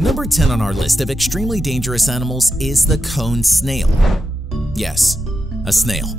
Number 10 on our list of extremely dangerous animals is the cone snail. Yes, a snail.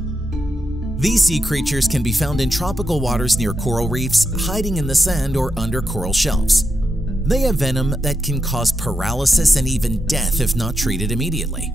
These sea creatures can be found in tropical waters near coral reefs, hiding in the sand or under coral shelves. They have venom that can cause paralysis and even death if not treated immediately.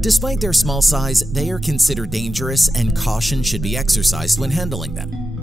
Despite their small size, they are considered dangerous and caution should be exercised when handling them.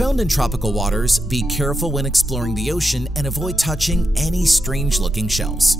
Found in tropical waters, be careful when exploring the ocean and avoid touching any strange-looking shells.